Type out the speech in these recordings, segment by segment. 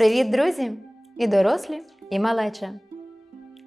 Привіт, друзі! І дорослі, і малеча!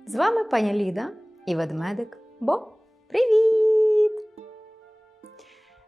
З вами пані Ліда і ведмедик Бо. Привіт!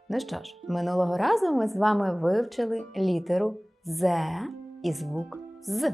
Ну що ж, минулого разу ми з вами вивчили літеру З і звук З.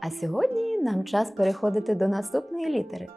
А сьогодні нам час переходити до наступної літери.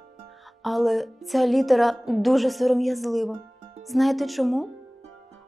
Але ця літера дуже сором'язлива. Знаєте чому?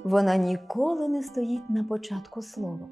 Вона ніколи не стоїть на початку слова.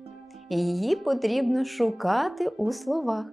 Її потрібно шукати у словах.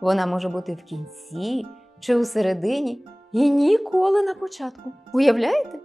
Вона може бути в кінці чи у середині, і ніколи на початку. Уявляєте?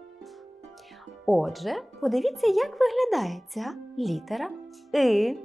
Отже, подивіться, як виглядає ця літера И.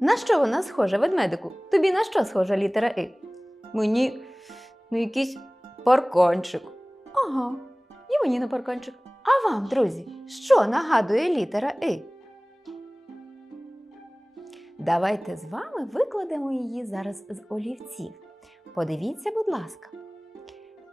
На що вона схожа, ведмедику? Тобі на що схожа літера И? Мені на якийсь парканчик. Ага, і мені на парканчик. А вам, друзі, що нагадує літера И? Давайте з вами викладемо її зараз з олівців. Подивіться, будь ласка.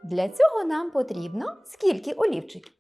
Для цього нам потрібно скільки олівчиків?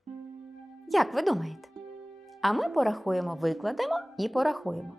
Як ви думаєте? А ми порахуємо, викладемо і порахуємо.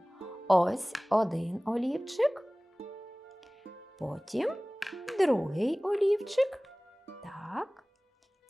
Ось один олівчик, потім другий олівчик. Так.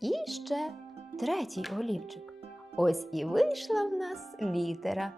І ще третій олівчик. Ось і вийшла в нас літера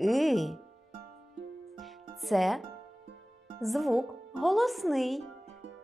И. Це звук голосний.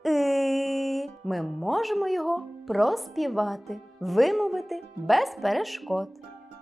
И. Ми можемо його проспівати, вимовити без перешкод.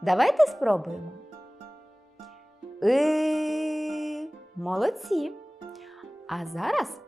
Давайте спробуємо. И. Молодці. А зараз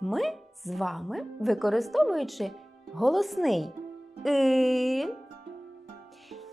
ми з вами, використовуючи голосний И.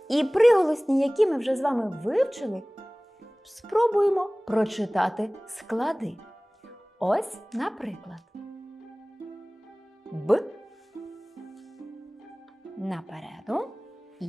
І приголосні, які ми вже з вами вивчили, спробуємо прочитати склади. Ось, наприклад, Б. Напереду і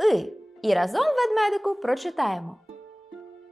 И. І разом ведмедику прочитаємо.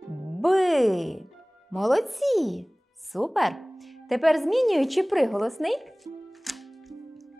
Би. Молодці! Супер! Тепер змінюючи приголосний,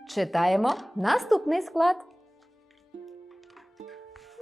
читаємо наступний склад.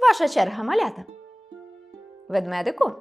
Ваша черга малята. Ведмедику?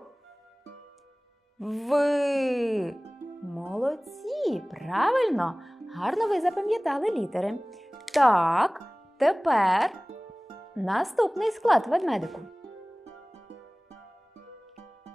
Ви. Молодці! Правильно! Гарно ви запам'ятали літери. Так, тепер наступний склад ведмедику.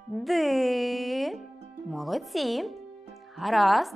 Ди. Молодці. Гаразд.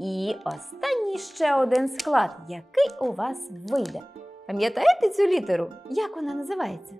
І останній ще один склад, який у вас вийде. Пам'ятаєте цю літеру? Як вона називається?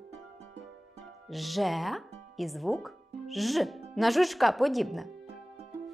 Ж і звук Ж. На жучка подібна.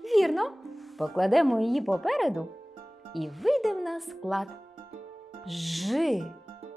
Вірно, покладемо її попереду і вийде в нас склад Ж.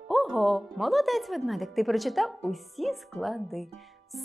Ого, молодець ведмедик, ти прочитав усі склади.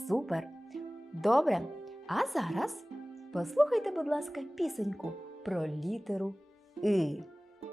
Супер! Добре. А зараз послухайте, будь ласка, пісеньку про літеру И.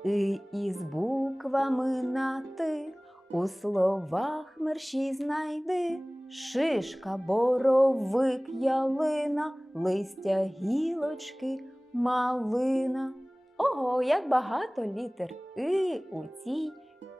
И із буквами на ти у словах мерщій знайди. Шишка, боровик, ялина, листя, гілочки, малина. Ого, як багато літер И у цій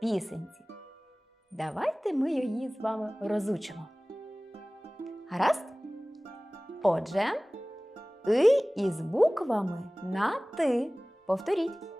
пісенці. Давайте ми її з вами розучимо. Гаразд? Отже, И із буквами на ти. Повторіть.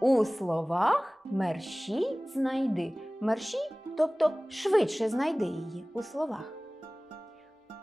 У словах мерщій знайди. Мерщій, тобто швидше знайди її у словах.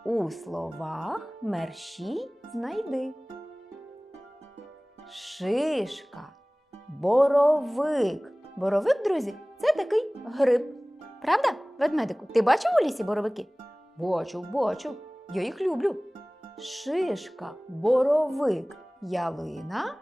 У словах мерщій знайди. Шишка, боровик. Боровик, друзі, це такий гриб. Правда, ведмедику? Ти бачив у лісі боровики? Бачу, бачу. Я їх люблю. Шишка, боровик, ялина,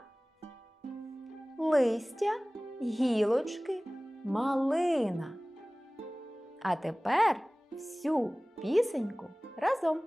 листя, гілочки, малина. А тепер всю пісеньку разом.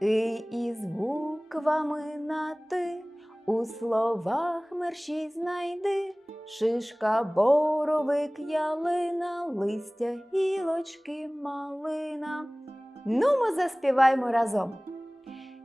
І із буквами на ти у словах мерщій знайди. Шишка, боровик, ялина, листя, гілочки, малина. Ну, ми заспіваємо разом.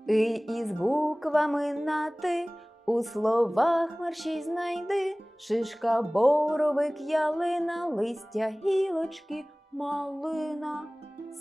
І із буквами на ти у словах мерщій знайди. Шишка, боровик, ялина, листя, гілочки, малина.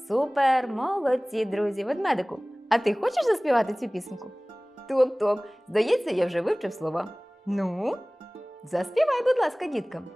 Супер, молодці, друзі, ведмедику. А ти хочеш заспівати цю пісеньку? Ток-ток, здається, я вже вивчив слова. Ну, заспівай, будь ласка, діткам.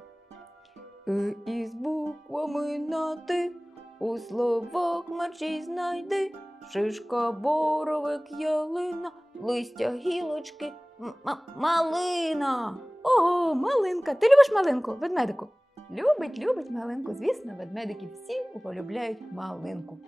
«Е» із буквами на ти у словах мерчі знайди. Шишка, боровик, ялина, листя, гілочки, малина. Ого, малинка. Ти любиш малинку, ведмедику? Любить, любить малинку. Звісно, ведмедики всі полюбляють малинку.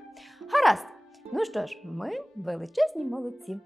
Гаразд. Ну що ж, ми величезні молодці.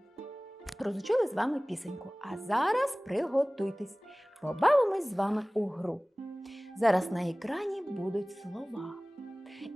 Розучили з вами пісеньку. А зараз приготуйтесь. Побавимось з вами у гру. Зараз на екрані будуть слова.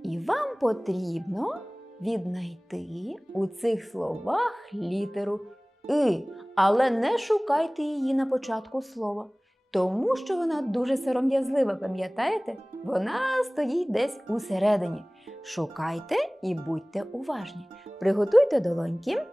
І вам потрібно віднайти у цих словах літеру И, але не шукайте її на початку слова, тому що вона дуже сором'язлива, пам'ятаєте? Вона стоїть десь усередині. Шукайте і будьте уважні. Приготуйте долоньки.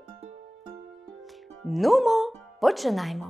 Нумо, починаймо.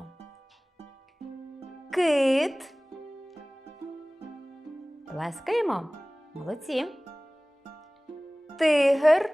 Кит. Плескаємо. Молодці. Тигр.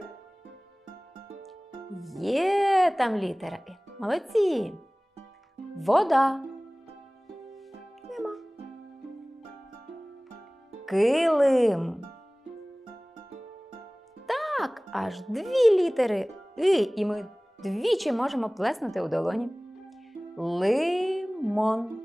Є там літера. Молодці. Вода. Нема. Килим. Так, аж дві літери И, і ми двічі можемо плеснути у долоні. Лимон.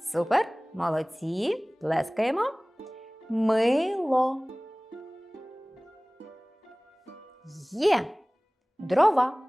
Супер. Молодці. Плескаємо. Мило. Є. Дрова.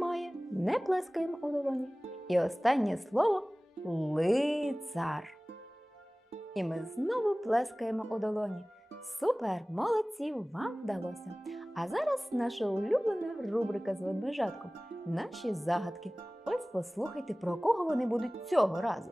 Немає. Не плескаємо у долоні. І останнє слово лицар. І ми знову плескаємо у долоні. Супер! Молодці! Вам вдалося! А зараз наша улюблена рубрика з ведмежатком. Наші загадки. Ось послухайте, про кого вони будуть цього разу.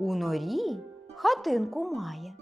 У норі хатинку має,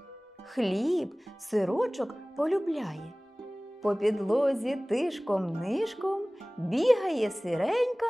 хліб, сирочок полюбляє. По підлозі тишком нишком бігає сиренька.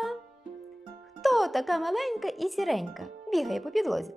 Хто така маленька і сіренька бігає по підлозі?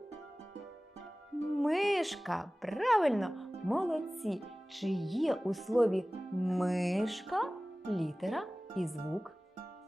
Мишка, правильно, молодці. Чи є у слові мишка літера і звук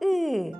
И?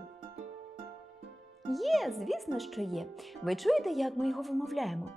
Є, звісно, що є. Ви чуєте, як ми його вимовляємо?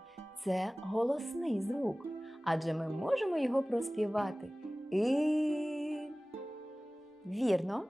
Це голосний звук, адже ми можемо його проспівати. І. Вірно.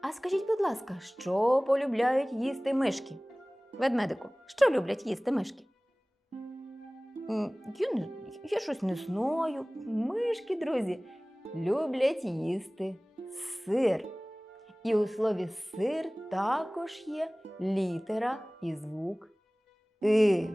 А скажіть, будь ласка, що полюбляють їсти мишки? Ведмедику, що люблять їсти мишки? Я, не, я щось не знаю. Мишки, друзі, люблять їсти сир. І у слові сир також є літера і звук И.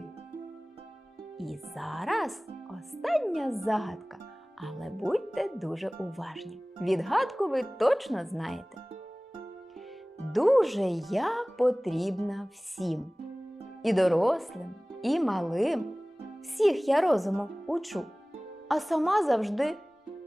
І зараз остання загадка. Але будьте дуже уважні. Відгадку ви точно знаєте. Дуже я потрібна всім. І дорослим, і малим. Всіх я розуму учу, а сама завжди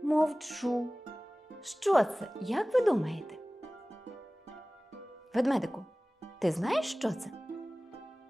мовчу. Що це, як ви думаєте? Ведмедику, ти знаєш, що це?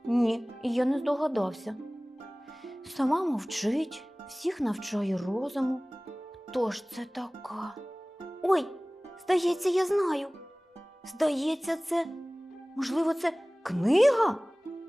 Ні, я не здогадався. Сама мовчить, всіх навчає розуму. Хто ж це така? Ой, здається, я знаю. Здається, це, можливо, це книга?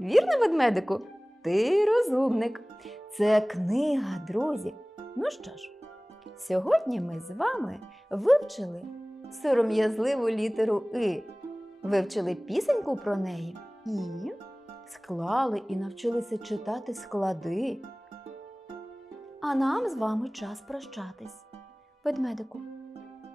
Вірно, ведмедику? Ти розумник. Це книга, друзі. Ну що ж, сьогодні ми з вами вивчили сором'язливу літеру И, вивчили пісеньку про неї і склали і навчилися читати склади. А нам з вами час прощатись. Ведмедику,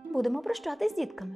будемо прощатись з дітками.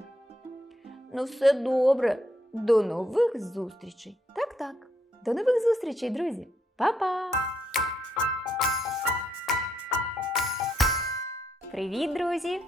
Ну, все добре. До нових зустрічей. Так, так. До нових зустрічей, друзі. Па-па! Привіт, друзі!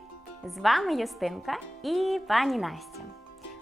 З вами Юстинка і пані Настя.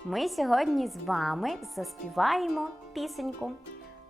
Ми сьогодні з вами заспіваємо пісеньку.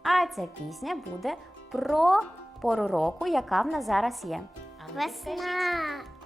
А ця пісня буде про пору року, яка в нас зараз є. Весна.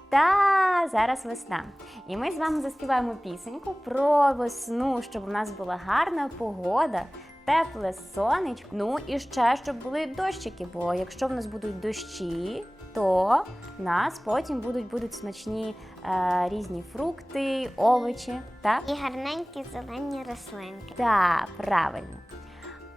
Та зараз весна. І ми з вами заспіваємо пісеньку про весну, щоб у нас була гарна погода тепле сонечко. Ну і ще щоб були дощики, бо якщо в нас будуть дощі, то в нас потім будуть, будуть смачні е, різні фрукти, овочі. Так? І гарненькі зелені рослинки. Так, правильно.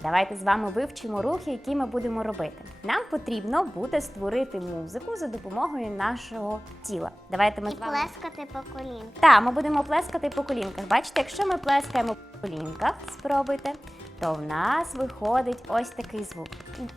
Давайте з вами вивчимо рухи, які ми будемо робити. Нам потрібно буде створити музику за допомогою нашого тіла. Давайте ми І з вами. плескати по колінках. Так, ми будемо плескати по колінках. Бачите, якщо ми плескаємо по колінках, спробуйте, то в нас виходить ось такий звук.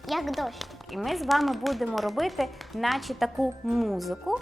Як дощ. І ми з вами будемо робити, наче таку музику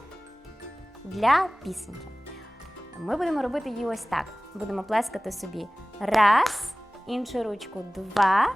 для пісеньки. Ми будемо робити її ось так. Будемо плескати собі раз, іншу ручку два,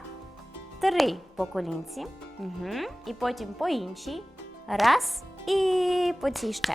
три по колінці. Угу. І потім по іншій. Раз і по цій ще.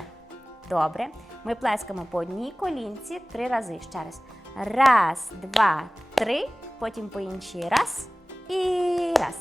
Добре. Ми плескаємо по одній колінці три рази. Ще раз. Раз, два, три. Потім по іншій. Раз і раз.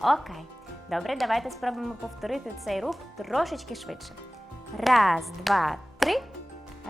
Окей. Добре, давайте спробуємо повторити цей рух трошечки швидше. Раз, два, три.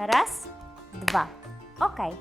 Раз, два. Окей.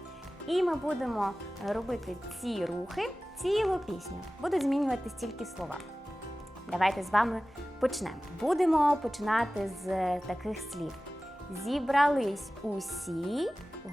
І ми будемо робити ці рухи цілу пісню. Будуть змінюватись тільки слова. Давайте з вами почнемо. Будемо починати з таких слів. Зібрались усі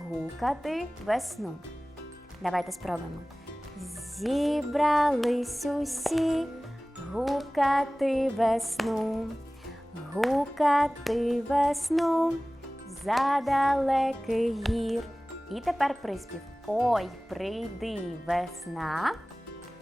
гукати весну. Давайте спробуємо. Зібрались усі гукати весну, гукати весну за далекий гір. І тепер приспів. Ой, прийди весна,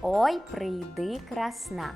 ой, прийди красна.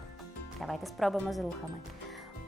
Давайте спробуємо з рухами.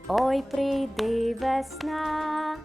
Ой, прийди весна,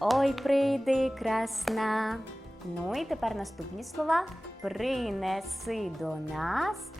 ой, прийди красна. Ну і тепер наступні слова. Принеси до нас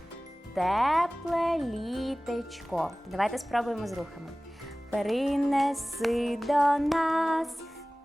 тепле літечко. Давайте спробуємо з рухами. Принеси до нас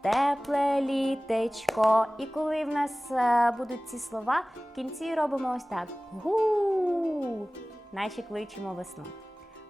тепле літечко. І коли в нас е, будуть ці слова, в кінці робимо ось так. Гу, наче кличемо весну.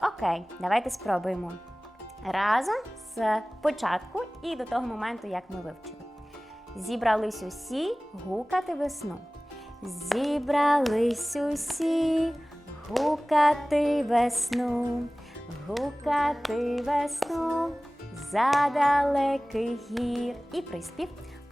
Окей, давайте спробуємо разом з початку і до того моменту, як ми вивчили. Зібрались усі гукати весну. Зібрались усі гукати весну, гукати весну за далекий гір. І приспів.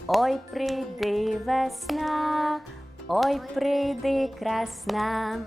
Ой, прийди весна, ой, прийди красна,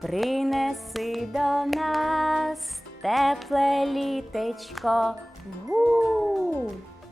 принеси до нас тепле літечко. Гу!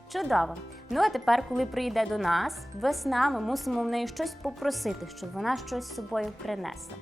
Чудово! Ну а тепер, коли прийде до нас весна, ми мусимо в неї щось попросити, щоб вона щось з собою принесла.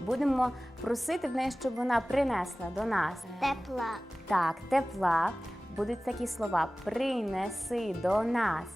Будемо просити в неї, щоб вона принесла до нас Тепла. так, тепла. Будуть такі слова: принеси до нас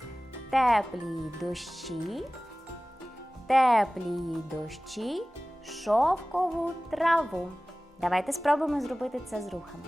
теплі дощі, теплі дощі, шовкову траву. Давайте спробуємо зробити це з рухами.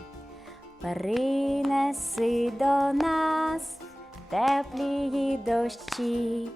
Принеси до нас теплі дощі,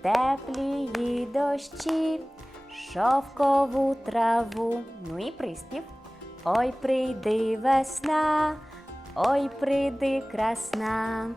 теплі дощі, шовкову траву. Ну і приспів. Ой, прийди весна, ой, прийди красна,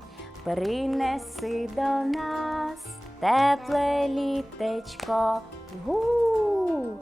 принеси до нас тепле літечко. Гу!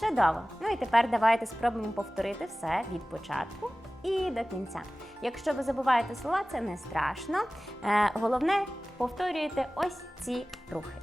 Чудово! Ну і тепер давайте спробуємо повторити все від початку і до кінця. Якщо ви забуваєте слова, це не страшно. Е, головне, повторюєте ось ці рухи.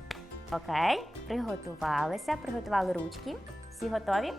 Окей, приготувалися, приготували ручки. Всі готові?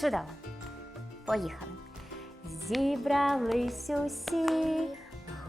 Чудово! Поїхали. Зібрались усі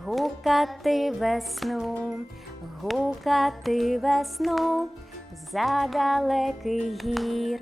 гукати весну, гукати весну за далекий гір.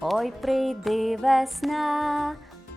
Ой, прийди весна,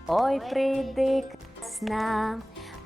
ой, прийди красна,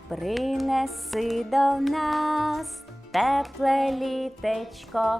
принеси до нас тепле літечко.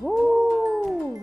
Гу!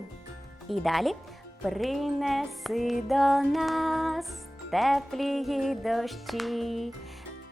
І далі принеси до нас теплі дощі,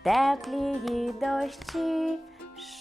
теплі дощі,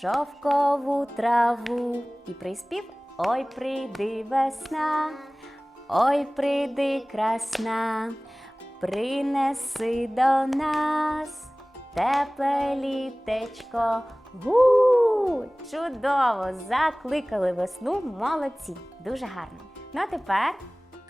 шовкову траву. І приспів Ой, прийди весна, ой, прийди красна, принеси до нас тепле літечко. Гу! Чудово! Закликали весну, молодці! Дуже гарно. Ну а тепер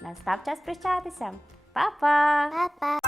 Настав час прощатися. Па-па! Па-па.